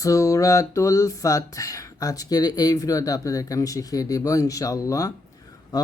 সৌরাতুল ফাত আজকের এই ভিডিওতে আপনাদেরকে আমি শিখিয়ে দেব ইনশাআল্লাহ।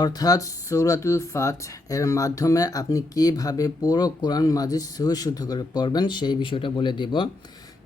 অর্থাৎ সৌরাতুল ফাত এর মাধ্যমে আপনি কীভাবে পুরো কোরআন মাজিদ শুদ্ধ করে পড়বেন সেই বিষয়টা বলে দেব।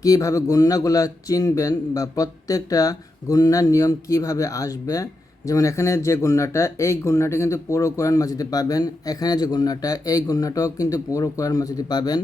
কীভাবে গুন্নাগুলা চিনবেন বা প্রত্যেকটা গুন্নার নিয়ম কীভাবে আসবে। যেমন এখানে যে গুন্নাটা এই গুন্নাটা কিন্তু পুরো কোরআন মাজিদে পাবেন। এখানে যে গুন্নাটা এই গুন্নাটাও কিন্তু পুরো কোরআন মাজিদে পাবেন।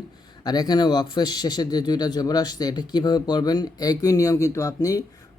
আর এখানে ওয়াকফের শেষে যে দুইটা জবর আসছে, এটা কীভাবে পড়বেন? একই নিয়ম কিন্তু আপনি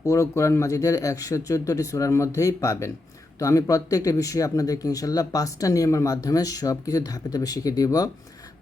পুরো কোরআন মাজিদের একশো চোদ্দোটি সুরার মধ্যেই পাবেন। তো আমি প্রত্যেকটা বিষয়ে আপনাদেরকে ইনশাল্লাহ পাঁচটা নিয়মের মাধ্যমে সব কিছু ধাপে ধাপে শিখে দিব।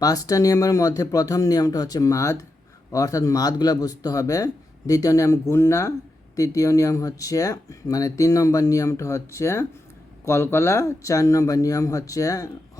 পাঁচটা নিয়মের মধ্যে প্রথম নিয়মটা হচ্ছে মাদ, অর্থাৎ মাদগুলো বুঝতে হবে। দ্বিতীয় নিয়ম গুন্না, তৃতীয় নিয়ম হচ্ছে মানে তিন নম্বর নিয়মটা হচ্ছে কলকলা, চার নম্বর নিয়ম হচ্ছে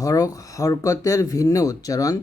হরক, হরকতের ভিন্ন উচ্চারণ।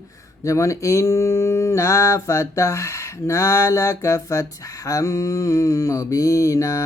যেমন, ইন্না ফাতাহনা লাকা ফাতহাম মুবিনা।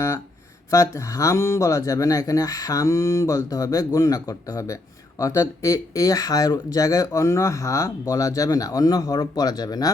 ফাত হাম বলা যাবে না, এখানে হাম বলতে হবে গুন্না করতে হবে। অর্থাৎ এ এই হায়ের জায়গায় অন্য হা বলা যাবে না, অন্য হরফ পড়া যাবে না।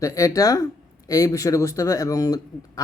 তো এটা এই বিষয়টা বুঝতে হবে এবং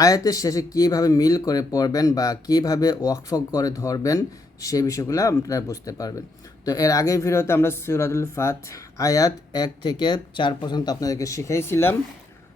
আয়াতের শেষে কীভাবে মিল করে পড়বেন বা কীভাবে ওয়াকফ করে ধরবেন সেই বিষয়গুলো আপনারা বুঝতে পারবেন। তো এর আগের ভিডিওতে আমরা সিরাজুল ফাত আয়াত এক থেকে চার পর্যন্ত আপনাদেরকে শিখাইছিলাম।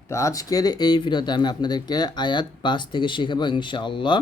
তো আজকের এই ভিডিওতে আমি আপনাদেরকে আয়াত পাঁচ থেকে শেখাবো ইনশাআল্লাহ।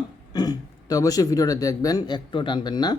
তো অবশ্যই ভিডিওটা দেখবেন, একটুও টানবেন না।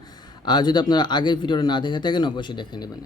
আর যদি আপনারা আগের ভিডিওটা না দেখে থাকেন, অবশ্যই দেখে নেবেন।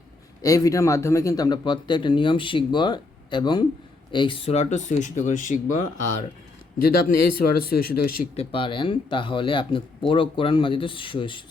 এই ভিডিওর মাধ্যমে কিন্তু আমরা প্রত্যেকটা নিয়ম শিখব এবং এই সুরাটা সুশিত করে শিখব। আর যদি আপনি এই সুরাটা সুশিত করে শিখতে পারেন তাহলে আপনি পুরো কোরআন মাজিদে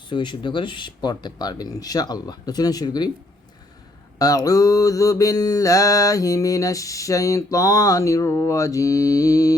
সুশুদ্ধ করে পড়তে পারবেন ইনশা আল্লাহ তো চলুন শুরু করি أعوذ بالله من الشيطان الرجيم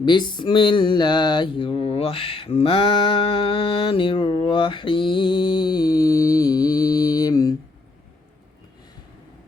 بسم الله الرحمن الرحيم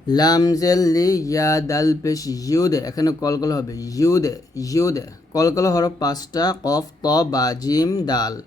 লাম জেল্লি ইয়া দাল পেশ ইউদে, এখানে কলকল হবে, ইউদে ইউদে। কলকল হরফ পাঁচটা, কফ, ত, বা, জিম, দাল।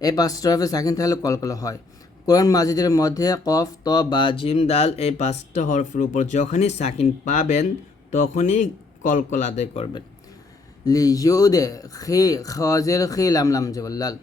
এই পাঁচটা হরফে সাকিন থাকলে কলকল হয়। কোরআন মাজিদের মধ্যে কফ, ত, বা, জিম, দাল এই পাঁচটা হরফের উপর যখনই সাকিন পাবেন, তখনই কলকল আদায় করবেন। লিজুদে খি খজের খি, লাম লাম জবল্লাল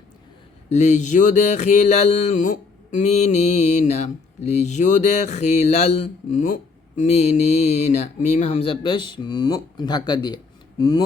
লিজুদে খিলাল মুমিনিনা লিজুদে খিলাল মু মিনিনা, মিম হামজা পেশ মু, ধাক্কা দিয়ে। মু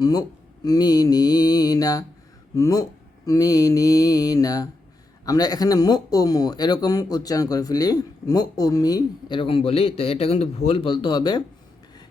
মু, মিনিনা মু, মিনিনা। আমরা এখানে মু ও মু এরকম উচ্চারণ করে ফেলি। মু ও মি এরকম বলি। তো এটা কিন্তু ভুল বলতে হবে।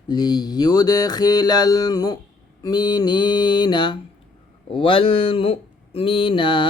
লিউদখিলাল মুমিনিনা ওয়াল মুমিনাতে,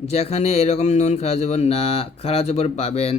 যেখানে এরকম নুন খারাজবর না, খারাজবর পাবেন।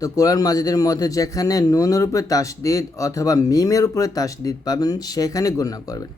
তো কোরআন মাজিদের মধ্যে যেখানে নুনের উপরে তাসদিদ অথবা মিমের উপরে তাসদিদ পাবেন, সেখানে গণ্য করবেন।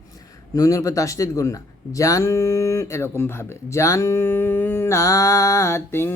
নুনের উপরে তাসদিদ গণ্যা জান এরকমভাবে জান তিং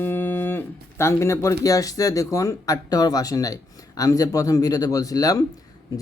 তানবিনের পর কী আসছে? দেখুন, আটটা হরফ আসে নাই। আমি যে প্রথম ভিডিওতে বলছিলাম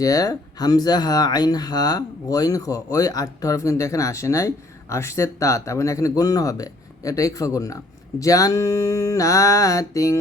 যে হামজা, হা, আইন, হা, গইন, খ, ওই আটটা হরফ কিন্তু এখানে আসে নাই। আসছে তা তার মানে এখানে গণ্য হবে। এটা ইকফা গণ্যা জান্নাতিং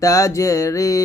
তাজরি,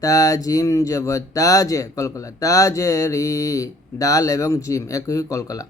তাজিম জব, তাজে, কলকলা, তাজরি ডাল এবং জিম, একই কলকলা।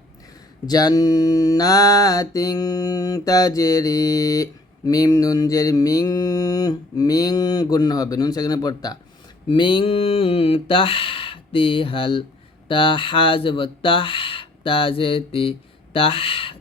জান্নাতিং তাজরি, মিম, নুন, জের, মিং মিং, গুণ হবে, নুন সেখানে পড়তা। মিং তাহ তি হাল তাহা তাজেতি তাহ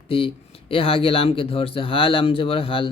তি এ হা গেলামকে ধরছে হাল আম জবর হাল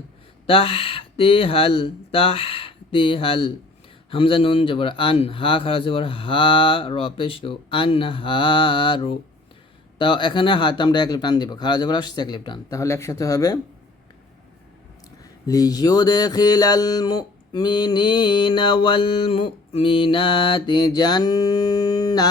তাহ তি হাল তাহ তি হাল হামজা নুন জবর আন হা খারা জবর হা র পেশ আন হা রু তাও এখানে হাত আমরা এক টান দিব খারা জবর আসছে এক টান তাহলে একসাথে হবে লিজুদখিলাল المؤمنين والمؤمنات جنات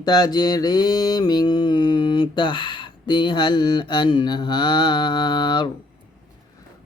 تجري من তাহতিহাল আনহার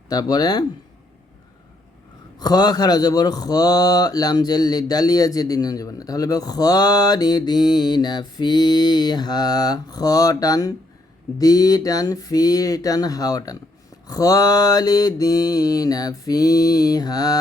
তারপরে খ খারা জবর খ লাম জেল্লি দালিয়া যে দিন যাবেন না। তাহলে খ দি দিন ফি হা, খ টান, দি টান, ফি টান, হাও টান। খলি দিন ফি হা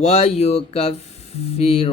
ওয়ায়ু কাফির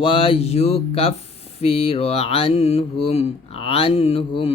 ওয়ায়ু কাফ ويكفر عنهم عنهم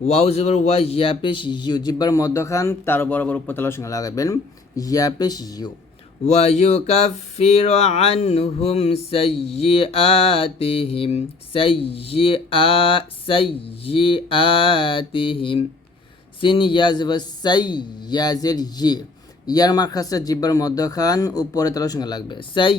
ওয়াও জবর ওয়া ইয়া পেশ ইউ জিব্বার মধ্যখান তার বরাবর উপতলার সঙ্গে লাগাবেন ইয়া পেশ ইউ ويكفر عنهم سيئاتهم سيئا سيئاتهم সিন ইয়াজ বা সাই ইয়াজের ই ইয়ার মার্কাসের জিব্বার মধ্যখান উপরে তালার সঙ্গে লাগবে সাই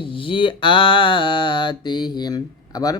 আতিহিম আবার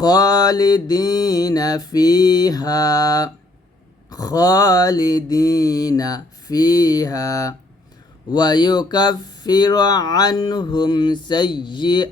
خالدين فيها خالدين فيها. ويكفر عنهم سيئاتهم.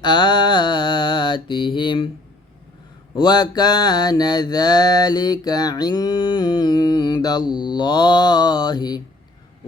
وكان ذلك عند الله.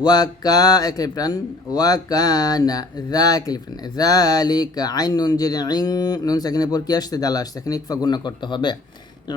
ওয়াকা একলিপ্টান ওয়াকানা দা একলিপ্টান যালিকা আইন নুন যে রিং, নুন সেখানে পর কি আসছে? দাল আসছে, এখানে ইকফা গুণা করতে হবে।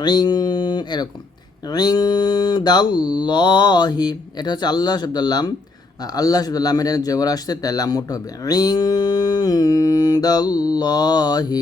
রিং, এরকম। রিং দাল্লাহি, এটা হচ্ছে আল্লাহ শব্দ লাম। আল্লাহ শব্দ লাম এটা জবর আসছে, তাই লাম মোট হবে। রিং দাল্লাহি,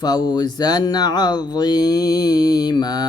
ফাউজান আযীমা,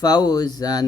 ফাউজান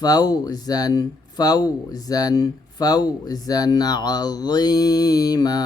ফাউজান ফাউজান ফাউজান আযীমা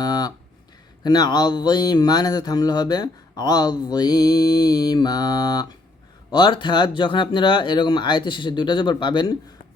এখানে আযীমা না থামলে হবে আযীমা অর্থাৎ যখন আপনারা এরকম আয়তের শেষে দুইটা জবর পাবেন,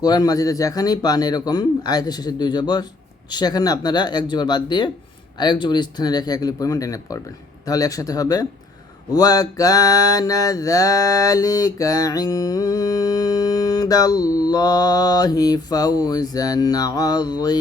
কোরআন মাজিদে যেখানেই পান এরকম আয়তের শেষে দুই জবর, সেখানে আপনারা এক জবর বাদ দিয়ে আরেক জবর স্থানে রেখে একলি পরিমাণ টেনে পড়বেন। তাহলে একসাথে হবে ওয়াকানা যালিকা عند الله فوزا عظيما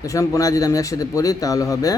তো সম্পূর্ণ যদি আমি একসাথে পড়ি তাহলে হবে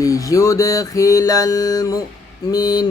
ليدخل المؤمنين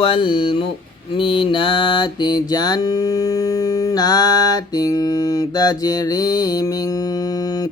والمؤمنات جنات تجري من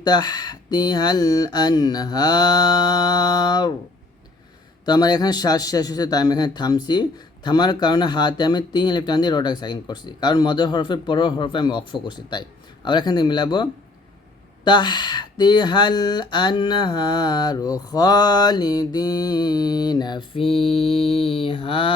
تحتها الأنهار তো আমার এখানে শ্বাস শেষ হয়েছে তাই আমি এখানে থামছি থামার কারণে হাতে আমি তিন এলিপ টান দিয়ে রোটাকে সাইন করছি কারণ মদের হরফের পরের হরফে আমি অক্ষ করছি তাই আবার এখান থেকে মিলাবো تحتها الأنهار خالدين فيها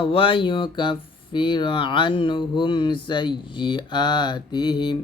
ويكفر عنهم سيئاتهم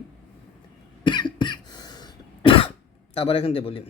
আবার এখান থেকে বলি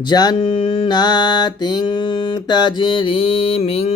جنات تجري من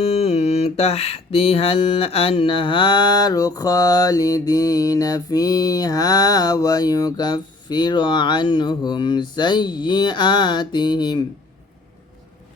تحتها الأنهار خالدين فيها ويكفر عنهم سيئاتهم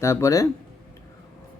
তারপরে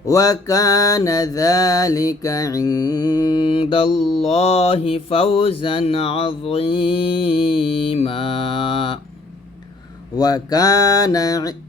وكان ذلك عند الله فوزا عظيما وكان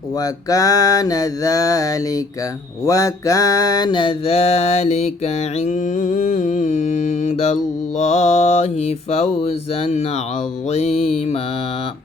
وكان ذلك وكان ذلك عند الله فوزا عظيما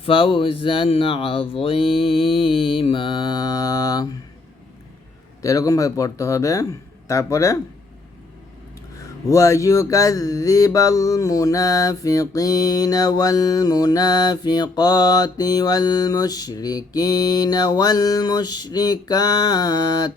فوزا عظيما এরকমভাবে পড়তে হবে তারপরে ويكذب المنافقين والمنافقات والمشركين والمشركات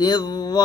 الظانين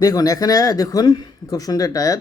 দেখুন এখানে দেখুন খুব সুন্দর টায়াত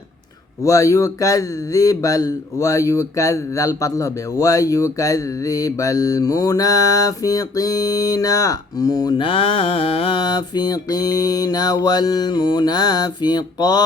ওয়ায়ুকাযিবাল ওয়ায়ুকাযাল পাতল হবে ওয়ায়ুকাযিবাল মুনাফিকিনা মুনাফিকিনা ওয়াল মুনাফিকাতি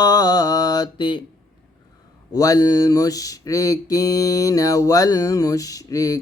والمشركين والمشركات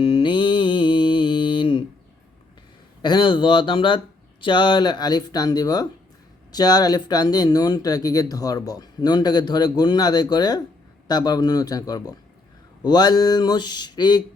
الظانين এখানে দত আমরা চার আলিফ টান দিব। চার আলিফ টান দিয়ে নুনটাকে ধরব। নুনটাকে ধরে গুণ আদায় করে তারপর নুন উচ্চারণ করব। ওয়াল মুশরিক,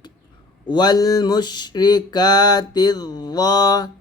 ওয়াল মুশরিকাতি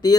তি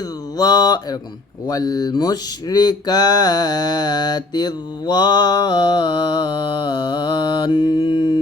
এরকম। ওয়াল মুশরিকাতি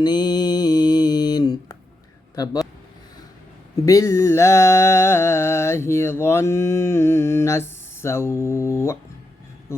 নিন বিল্লাহি জন্নাসাউ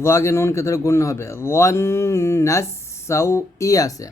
জগে নুন কে ধরে গুণ হবে। জন্নাসাউ ই আছে।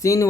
সিন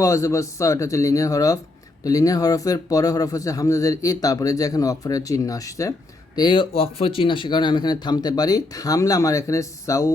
স, এটা হচ্ছে লিনিয়ার হরফ। তো লিনিয়ার হরফের পরে হরফ হচ্ছে হামজাদের ই, তারপরে যে এখানে অক্ষরের চিহ্ন আসছে। তো এই ওয়াকফ চিহ্ন আসার কারণে আমি এখানে থামতে পারি। থামলে আমার এখানে সাউ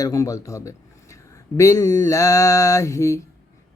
এরকম বলতে হবে। বিল্লাহি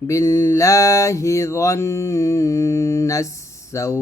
বিল্লাহি রন্নাস সাউ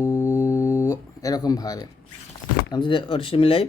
এরকম ভাবে আমি যদি ওর সাথে মিলাই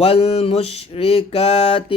والمشركات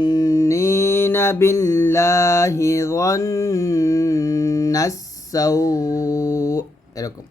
الظانين بالله ظن السوء এরকম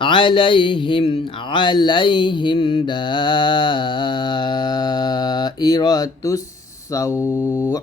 عليهم عليهم دائرة السوء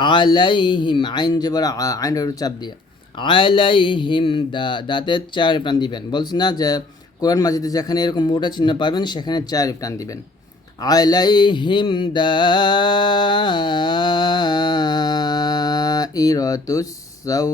عليهم عين جبر عين চাপ দিয়ে আলাইহিম দা দাঁতে চার প্রাণ দিবেন বলছি না যে কোরআন মাজিদে যেখানে এরকম মোটা চিহ্ন পাবেন সেখানে চার প্রাণ দিবেন আলাইহিম দা ইরতুসাউ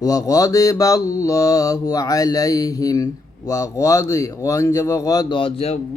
وغضب الله عليهم وغض গঞ্জব গদ অজব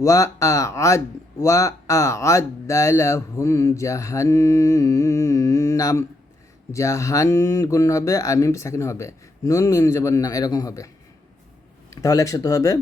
وأعد وأعد لهم جهنم জাহান গুণ হবে আর মিম সাকিন হবে নুন মিম জবর নাম এরকম হবে তাহলে একসাথে হবে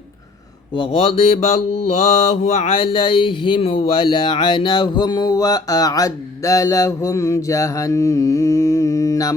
وغضب الله عليهم ولعنهم وأعد لهم جهنم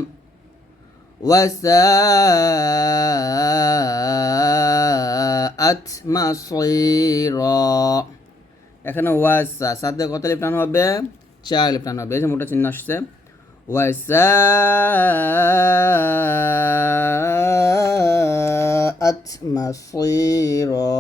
ওয়াসাআত মাসীরা। এখানে ওয়াসা সাথে কত লিপ্টান হবে? চার লিপ্টান হবে যে মোটা চিহ্ন আসছে। ওয়াসাআত মাসীরা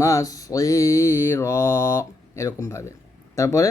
মাসীরা এরকম ভাবে তারপরে?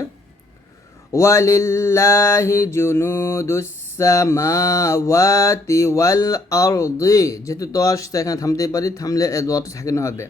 ওয়ালিল্লাহি জুনুদুসামাওয়াতি ওয়াল আরদি। যেহেতু তো আসছে এখানে থামতে পারি, থামলে দোয়াটা সাকিন হবে।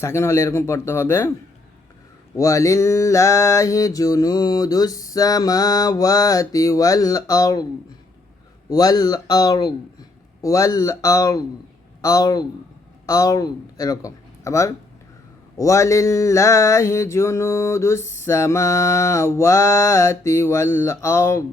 সাকিন হলে এরকম পড়তে হবে, ওয়ালিল্লাহি জুনুদুসামাওয়াতি ওয়াল আরদ ওয়াল আরদ ওয়াল আরদ আরদ আরদ, এরকম। আবার ولله جنود السماوات والأرض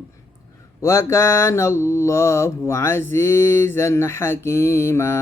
وكان الله عزيزا حكيما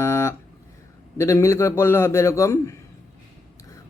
দুটো মিল করে পড়লে হবে এরকম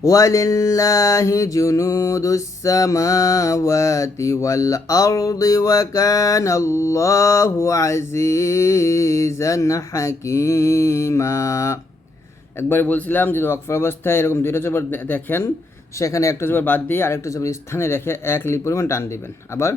ولله جنود السماوات والأرض وكان الله عزيزا حكيما একবার বলছিলাম যে ওয়াকফা অবস্থায় এরকম দুইটা চোপড় দেখেন, সেখানে একটা চোপড় বাদ দিয়ে আরেকটা চোপড় স্থানে রেখে এক লি পরিমাণ টান দিবেন। আবার,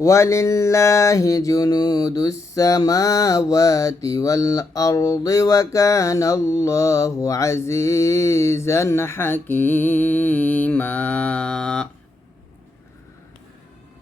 ওয়ালিল্লাহি জুনুদুস সামাওয়াতি ওয়াল আরদি ওয়া কানাল্লাহু আজিজান হাকীমা।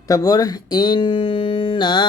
তারপর ইন না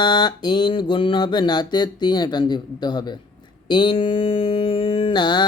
ইন গুণ হবে নাতে তিন টান দিতে হবে। إنا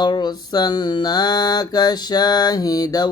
أرسلناك شاهدا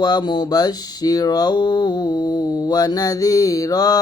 ومبشرا ونذيرا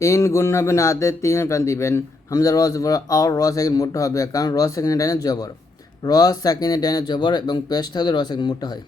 ইন গুণ হবে নাতে তিন প্রাণ দিবেন হামজা র জবর আর র সেকেন্ড মোটা হবে কারণ র সেকেন্ডের ডাইনে জবর র সেকেন্ডের ডাইনে জবর এবং পেশ থাকলে র সেকেন্ড মোটা হয়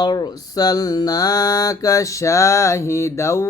আরসালনাকা শাহিদাও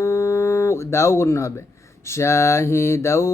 দাও গুণ হবে শাহিদাও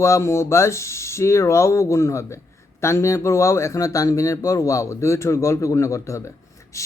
ওয়া মুবাশশিরাও গুণ হবে তানবিনের পর ওয়াও, এখানে তানবিনের পর ওয়াও। দুই ঠোঁট গল্প গুণ করতে হবে।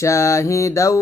শাহিদাও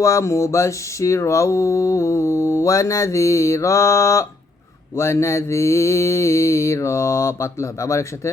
ওয়া মুবাশশিরাও ওয়া নাযীরা ওয়া নাযীরা পাতলা হবে। আবার একসাথে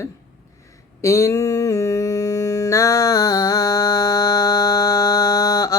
إنا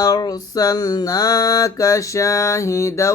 أرسلناك شاهدا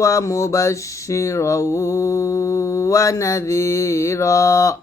ومبشرا ونذيرا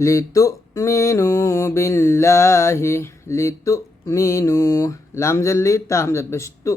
لتؤمنوا بالله لتؤمنوا লাম জল্লি তা হামজা পেশ তু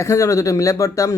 এখানে আমরা দুটো মিলে পড়তাম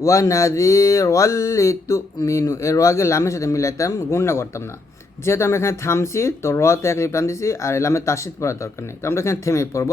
ওয়া নাদির ওয়াল্লি তু মিনু এর আগে লামের সাথে মিলাইতাম গুণনা করতাম না। যেহেতু আমরা এখানে থামছি, তো রতে এক লিপ্টান দিছি, আর লামে তাসিদ পড়ার দরকার নেই। তো আমরা এখানে থেমে পড়ব।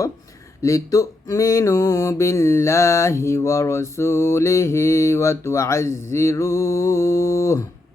ওয়া রাসূলিহি ওয়া তুআজ্জিরু।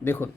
দেখুন।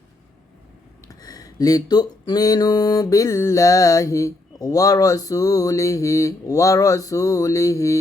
ওয়া রাসূলিহি ওয়া রাসূলিহি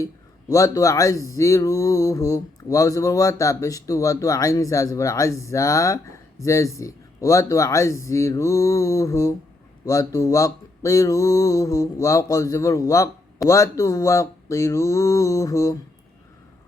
وتعزروه واو زبر وتا بشتو وتعين زا زبر عزا زازي وتعزروه وتوقروه واو قف زبر وق وتوقروه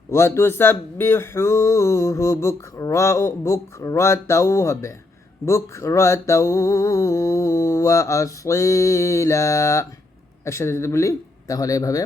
وتسبحوه بكرة بكرة হবে بكرة وأصيلا একসাথে যদি বলি তাহলে এভাবে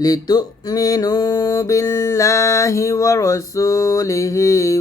لتؤمنوا بالله ورسوله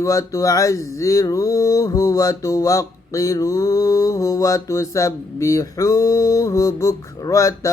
وتعزروه وتوقروه وتسبحوه بكرة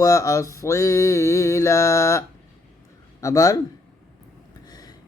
وأصيلا. أبر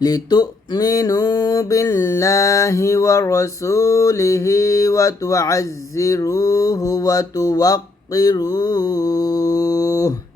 لتؤمنوا بالله ورسوله وتعزروه وتوقروه ওয়াকিরু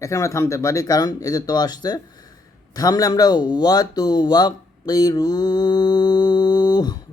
এখানে আমরা থামতে পারি, কারণ এই যে তো আসছে। থামলে আমরা ওয়া তু ওয়াকিরু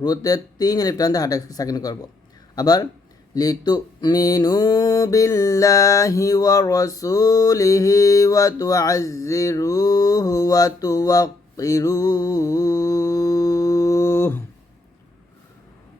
রোতে তিন টানতে হাটে সাকিন করব। আবার লিতু মিনু বিল্লাহি ওয়া রাসূলিহি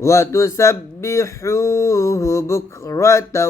وتسبحوه بكرة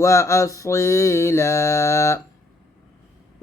وأصيلا.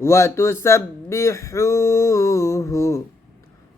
وتسبحوه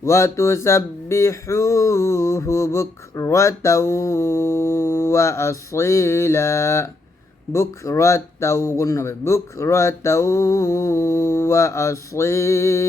وتسبحوه بكرة وأصيلا. بكرة بكرة وأصيلا.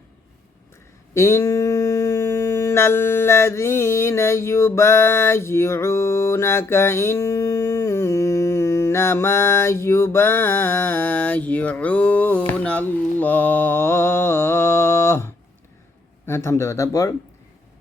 إن الذين يبايعونك إنما يبايعون الله থামতে হবে তারপর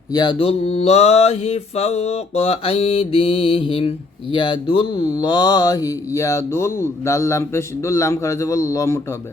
ইয়াদুল্লাহি ফাওক আইদিহিম ইয়াদুল্লাহি ইয়াদুল দাল্লাম পেশ দুল্লাম করা যাবে ল মুঠ হবে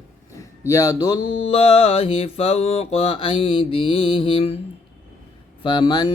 يد الله فوق أيديهم فمن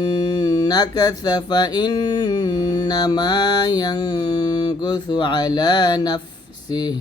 نكث فإنما ينكث على نفسه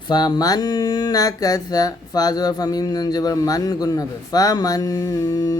فمن نكث فازور فميم ننجبر من قلنا فمن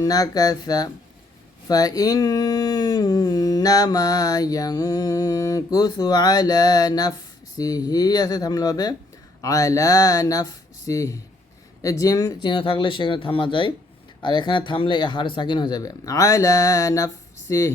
نكث فإنما ينكث على نفسه يا سيد حمل আলা নাফসিহ। এই জিম, চিহ্ন থাকলে সেখানে থামা যায়, আর এখানে থামলে এ হার সাকিন হয়ে যাবে। আলা নাফসিহ।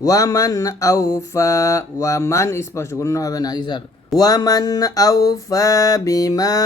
ওয়ামান আউফা, ওয়ামান স্পষ্ট গণ্য হবে না ইসার ওয়ামান আউফা বিমা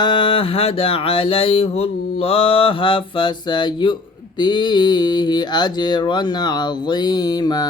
আহাদা আলাইহুল্লাহ ফাসায়ুতিহি আজরান আযীমা।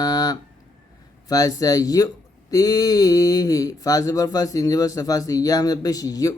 ফাসায়ুতিহি عظيما فسيؤتيه فازبر فاسنجبر سفاسيا هم بش يؤ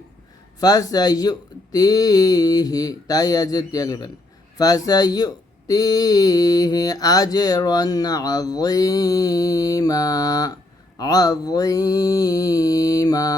فسيؤتيه তাই আজ ত্যাগ করবেন فسيؤتيه أجرا عظيما عظيما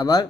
আবার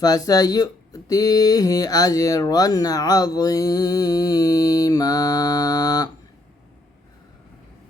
فسيؤتيه أجرا عظيما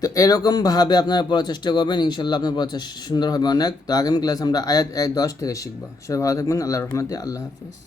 তো এরকমভাবে আপনারা পড়ার চেষ্টা করবেন ইনশাল্লাহ আপনার পড়ার সুন্দর হবে অনেক। তো আগামী ক্লাস আমরা আয়াত এক দশ থেকে শিখব। সবাই ভালো থাকবেন আল্লাহ রহমতে, আল্লাহ হাফিজ।